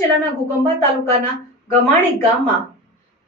જિલ્લાના ગુગંબા તાલુકાના ગમાણી ગામમાં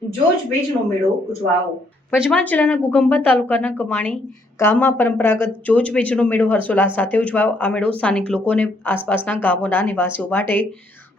જોજ બીજનો મેળો ઉજવાયો. પંચમહાલ જિલ્લાના ગુગંબા તાલુકાના કમાણી ગામમાં પરંપરાગત જોજ બીજનો મેળો હર્ષોલ્લાસ સાથે ઉજવાયો. આ મેળો સ્થાનિક લોકોને આસપાસના ગામોના નિવાસીઓ માટે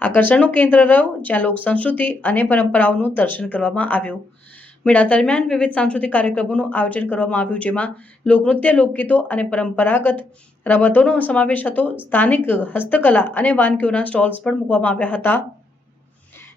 આકર્ષણનું કેન્દ્ર રહ્યો, જ્યાં લોક સંસ્કૃતિ અને પરંપરાઓનું દર્શન કરવામાં આવ્યું. મેળા દરમિયાન વિવિધ સાંસ્કૃતિક કાર્યક્રમોનું આયોજન કરવામાં આવ્યું, જેમાં લોકનૃત્ય, લોકગીતો અને પરંપરાગત રમતોનો સમાવેશ હતો. સ્થાનિક હસ્તકલા અને વાનગીઓના સ્ટોલ્સ પણ મૂકવામાં આવ્યા હતા.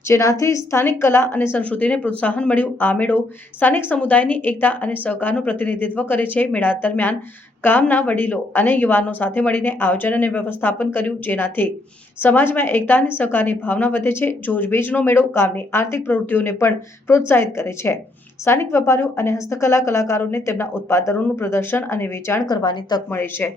જેનાથી સ્થાનિક કલા અને સંસ્કૃતિને પ્રોત્સાહન મળ્યું. આ મેળો સ્થાનિક સમુદાયની એકતા અને સહકારનું પ્રતિનિધિત્વ કરે છે. મેળા દરમિયાન ગામના વડીલો અને યુવાનો સાથે મળીને આયોજન અને વ્યવસ્થાપન કર્યું, જેનાથી સમાજમાં એકતા અને સહકારની ભાવના વધે છે. જોજબેજનો મેળો ગામની આર્થિક પ્રવૃત્તિઓને પણ પ્રોત્સાહિત કરે છે. સ્થાનિક વેપારીઓ અને હસ્તકલા કલાકારોને તેમના ઉત્પાદનોનું પ્રદર્શન અને વેચાણ કરવાની તક મળે છે,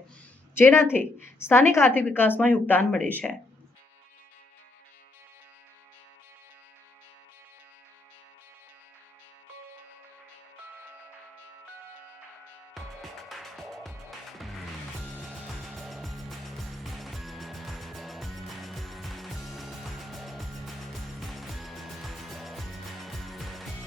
જેનાથી સ્થાનિક આર્થિક વિકાસમાં યોગદાન મળે છે.